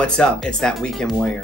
what's up? It's that Weekend Warrior.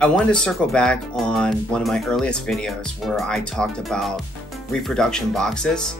I wanted to circle back on one of my earliest videos where I talked about reproduction boxes.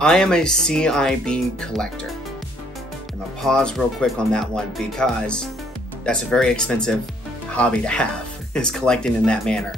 I am a CIB collector. I'm gonna pause real quick on that one because that's a very expensive hobby to have, is collecting in that manner.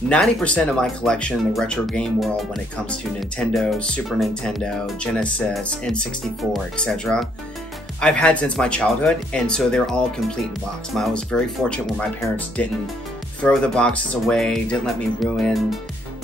90% of my collection in the retro game world when it comes to Nintendo, Super Nintendo, Genesis, N64, etc. I've had since my childhood, and so they're all complete in box. I was very fortunate where my parents didn't throw the boxes away, didn't let me ruin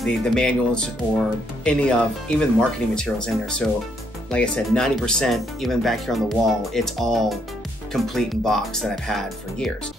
the, the manuals or any of even the marketing materials in there. So, like I said, 90%, even back here on the wall, it's all complete in box that I've had for years.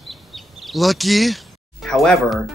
Lucky. However,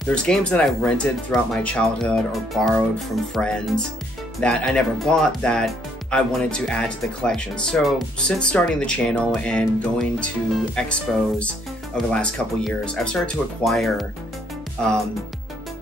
there's games that I rented throughout my childhood or borrowed from friends that I never bought that I wanted to add to the collection. So, since starting the channel and going to expos over the last couple years, I've started to acquire um,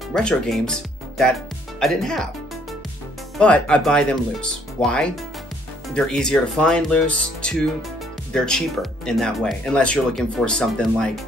retro games that I didn't have. But I buy them loose. Why? They're easier to find loose. Two, they're cheaper in that way, unless you're looking for something like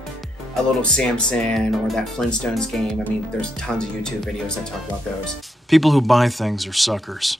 a little Samson or that Flintstones game. I mean, there's tons of YouTube videos that talk about those. People who buy things are suckers.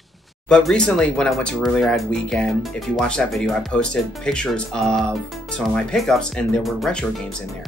But recently, when I went to Really Rad Weekend, if you watch that video, I posted pictures of some of my pickups, and there were retro games in there.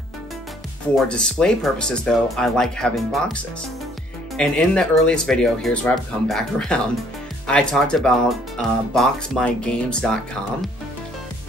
For display purposes, though, I like having boxes. And in the earliest video, here's where I've come back around. I talked about uh, boxmygames.com.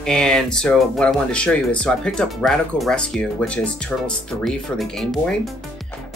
And so what I wanted to show you is, so I picked up Radical Rescue, which is Turtles 3 for the Game Boy.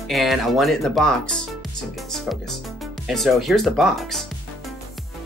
And I want it in the box. Let's see if we get this focus. And so here's the box.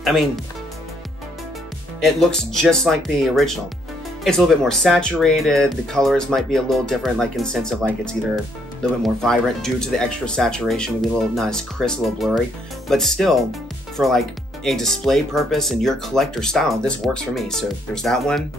I mean, it looks just like the original. It's a little bit more saturated. The colors might be a little different, like in the sense of like it's either a little bit more vibrant due to the extra saturation, maybe a little not as crisp, a little blurry. But still, for like a display purpose and your collector style, this works for me. So there's that one.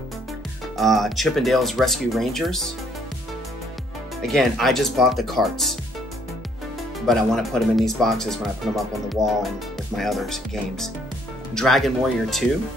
Uh, Chip 'n Dale's Rescue Rangers. Again, I just bought the carts, but I want to put them in these boxes when I put them up on the wall and with my other games. Dragon Warrior 2.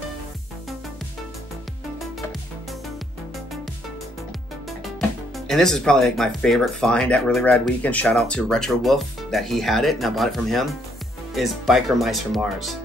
And this is probably like my favorite find at Really Rad Weekend. Shout out to Retro Wolf that he had it and I bought it from him. Is Biker Mice from Mars.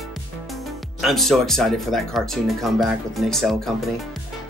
I'm so excited for that cartoon to come back with Nick Sell Company.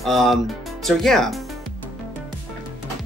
Um, so yeah,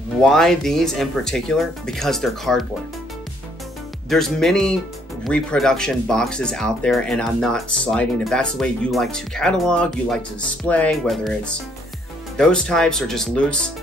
why these in particular? Because they're cardboard. There's many reproduction boxes out there and I'm not sliding. If that's the way you like to catalog, you like to display, whether it's those types or just loose,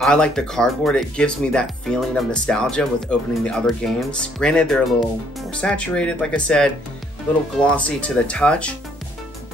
I like the cardboard. It gives me that feeling of nostalgia with opening the other games. Granted, they're a little more saturated, like I said, a little glossy to the touch,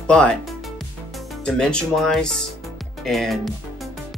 but dimension-wise and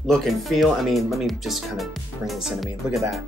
look and feel, I mean, let me just kind of bring this into me. Look at that.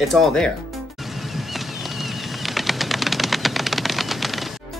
It's all there.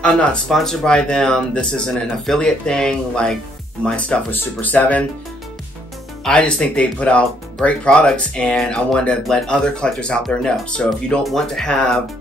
I'm not sponsored by them. This isn't an affiliate thing like my stuff with Super 7. I just think they put out great products and I wanted to let other collectors out there know. So if you don't want to have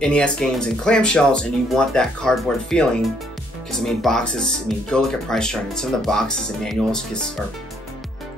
NES games and clamshells and you want that cardboard feeling, because I mean boxes, I mean go look at price chart and some of the boxes and manuals are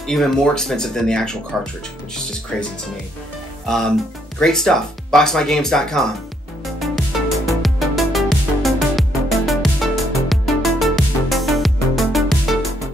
even more expensive than the actual cartridge, which is just crazy to me. Um, great stuff. BoxMyGames.com.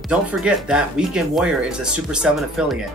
Don't forget that Weekend Warrior is a Super 7 affiliate.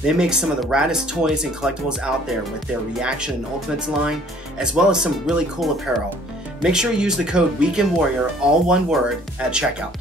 They make some of the raddest toys and collectibles out there with their Reaction and Ultimates line, as well as some really cool apparel. Make sure you use the code Weekend Warrior, all one word, at checkout.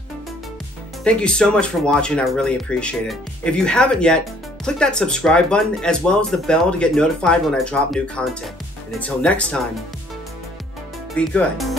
Thank you so much for watching, I really appreciate it. If you haven't yet, click that subscribe button as well as the bell to get notified when I drop new content. And until next time, be good.